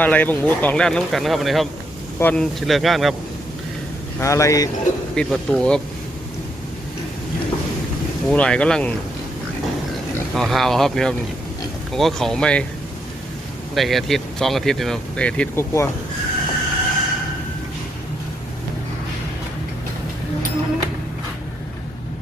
าอะไรบงหมูตองแล่นน้ำกันนะครับวันนี้ครับก่อนสิเลิกงานครับหาอะไรปิดประตูครับหมูหน่อยก็ลังหาวๆครับนี่ครับผมก็เขาไม่ได้อาทิตย์สองอาทิตย์นี่เนาะได้อาทิตย์กว่าๆ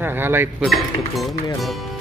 หาอะไรเปิดประตูเนี่ยครับ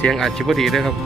เสียงอาจจะพอดีด้วยครับ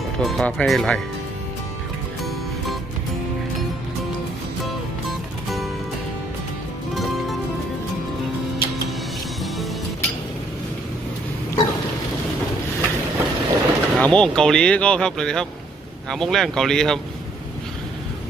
ขอโทษขออภัยหลายหาโมงเกาหลีก็ครับเลยครับหาโมงแรกเกาหลีครับ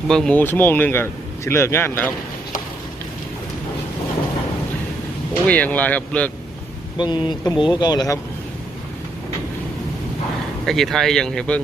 เบิ่งหมูชั่วโมงหนึ่งกับสิเลิกงานนะครับโอ้ยอย่างไรครับเลิกเบิ่งตัวหมูก็เก่าแหละครับ ไอ้ขี่ไทยยังเห็นเบิ้ง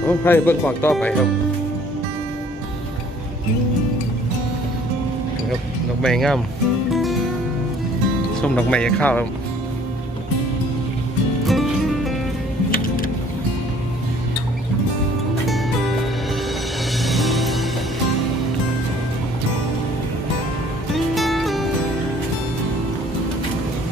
โอ้ไทยเบิ้งขว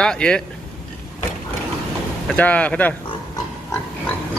ตะเยะอาจารย์เขาจะ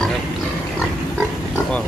ครับว้า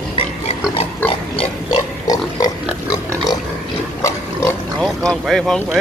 เอาฟังไปฟองไป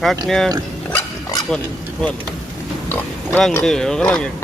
คักเนี่ยคนคนกำลังดื้อกำลังอย่าง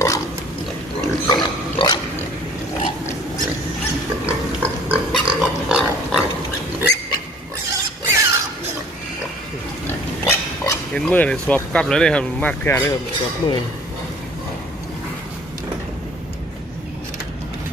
เห็นมือเลยสวบกลับเลยเลยครับมากแค่เลยครับสวบมือ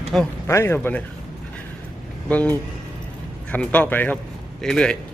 เอาไปครับวันนี้เบิ่งขันต่อไปครับ เรื่อยๆ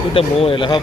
นี่แต่หมูเลยแหละครับ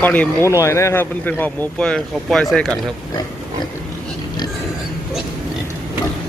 ข้อนี้หมูหน่อยนะครับ มันเป็นขอบหมูปล่อยเขาปล่อยใส่กันครับ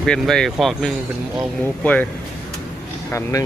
เป็นไว้คอกหนึ่งเป็นออกหมูปล่อยขันหนึ่ง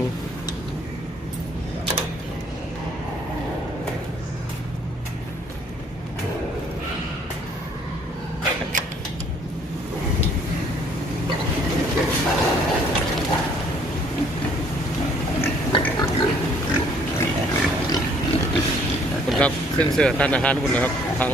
คุณครับเส้นเสือทานอาหารคุณนะครับทาง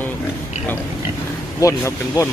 ครับว่นครับเป็นว่น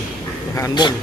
อาหารว่น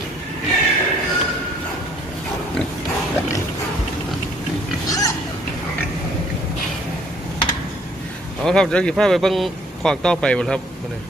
เอา ครับเดี๋ยวขี่ผ้าไปเบิ้งขวากต่อไปหมดครับมาเลย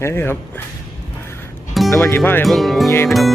นี่ครับแล้วมาขี่ผ้าไปเบิ้งงูเงี้ยนะครับ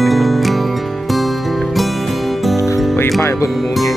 ไปขี่ผ้าไปเบิ้งงูเงี้ย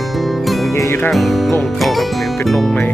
งูเงี้ยอยู่ทางโล่งเก่าครับเนี่ยเป็นโล่งใหม่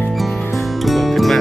ขึ้นมา